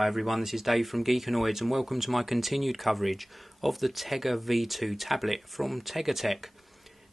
Hi everyone, this is Dave from Geekanoids and welcome to my continued coverage of the Tega V2 tablet from Tegatech.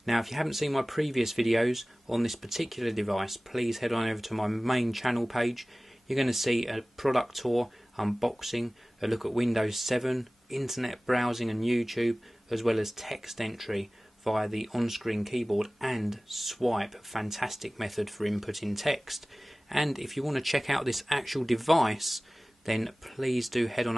Now if you haven't seen my previous videos on this particular device, please head on over to my main channel page. You're going to see a product tour, unboxing, a look at Windows 7, internet browsing and YouTube, as well as text entry via the on-screen keyboard and swipe, fantastic method for inputting text. And if you want to check out this actual device, then please do head on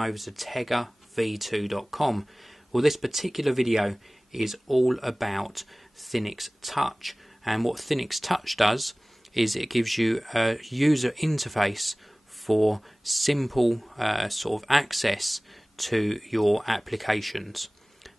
over to tegav2.com. Well, this particular video is all about Thinix Touch, and what Thinix Touch does is it gives you a user interface for simple uh, sort of access to your applications.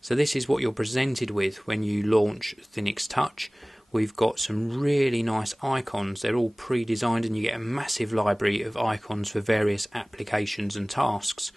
So this is what you're presented with when you launch Thinix Touch we've got some really nice icons. They're all pre-designed and you get a massive library of icons for various applications and tasks.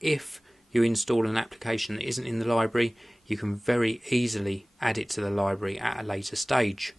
If you install an application that isn't in the library, you can very easily add it to the library at a later stage.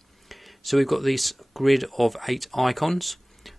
So we've got this grid of eight icons.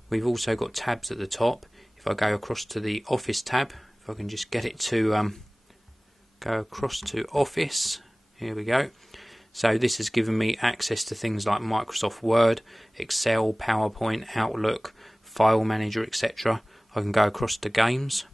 We've also got tabs at the top. If I go across to the Office tab, if I can just get it to um, go across to Office, here we go. So this has given me access to things like Microsoft Word, Excel, PowerPoint, Outlook, File Manager, etc. I can go across to games.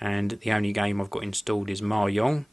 And the only game I've got installed is Mahjong.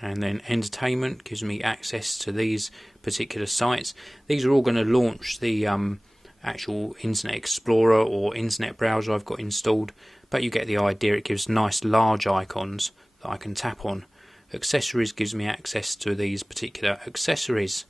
And then entertainment gives me access to these particular sites. These are all going to launch the um, actual Internet Explorer or Internet browser I've got installed, but you get the idea. It gives nice large icons that I can tap on accessories gives me access to these particular accessories.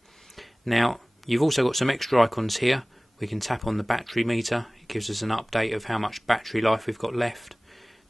Now you've also got some extra icons here. We can tap on the battery meter. It gives us an update of how much battery life we've got left.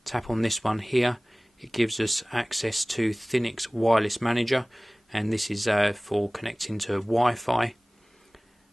Tap on this one here. It gives us access to Thinix Wireless Manager and this is uh, for connecting to Wi-Fi.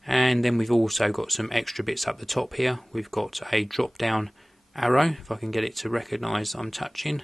And then we've also got some extra bits up the top here. We've got a drop down arrow, if I can get it to recognise I'm touching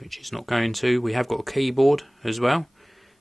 which it's not going to. We have got a keyboard as well,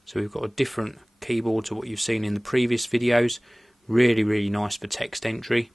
so we've got a different keyboard to what you've seen in the previous videos. Really, really nice for text entry.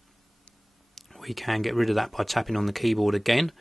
We can get rid of that by tapping on the keyboard again.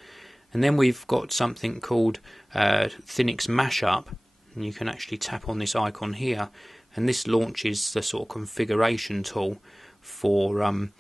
And then we've got something called uh, Thinix Mashup, and you can actually tap on this icon here, and this launches the sort of configuration tool for um,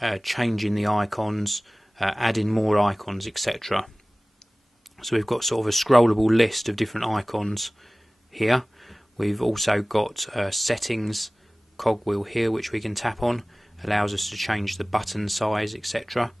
uh, changing the icons, uh, adding more icons, etc. So we've got sort of a scrollable list of different icons here. We've also got uh, settings cogwheel here which we can tap on allows us to change the button size etc.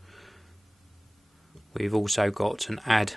We've also got an add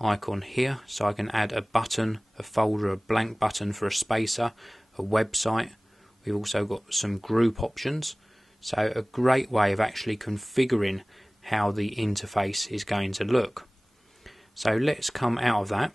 icon here so I can add a button, a folder, a blank button for a spacer, a website. We've also got some group options so a great way of actually configuring how the interface is going to look. So let's come out of that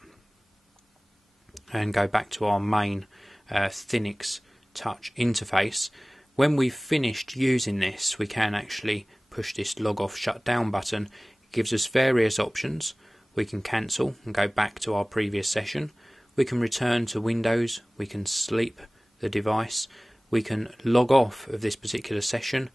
and go back to our main uh, Thinix touch interface. When we've finished using this, we can actually push this log off shut down button. It gives us various options. We can cancel and go back to our previous session. We can return to Windows. We can sleep the device. We can log off of this particular session,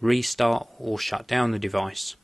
restart or shut down the device.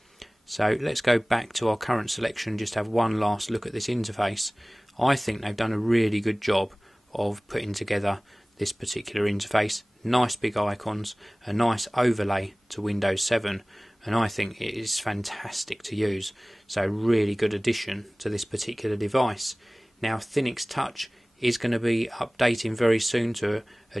So let's go back to our current selection, just have one last look at this interface. I think they've done a really good job of putting together this particular interface. Nice big icons, a nice overlay to Windows 7, and I think it is fantastic to use. So really good addition to this particular device. Now Thinix Touch is going to be updating very soon to a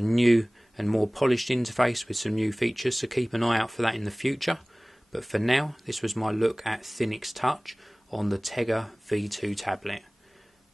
new and more polished interface with some new features, so keep an eye out for that in the future. But for now, this was my look at Thinix Touch on the Tega V2 tablet.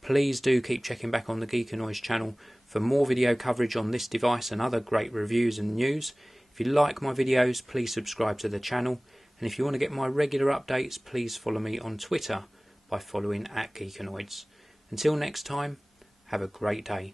Please do keep checking back on the Geekanoids channel for more video coverage on this device and other great reviews and news. If you like my videos, please subscribe to the channel. And if you want to get my regular updates, please follow me on Twitter by following at Geekanoids. Until next time, have a great day.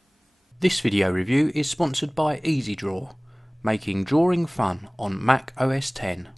This video review is sponsored by EazyDraw, making drawing fun on Mac OS X.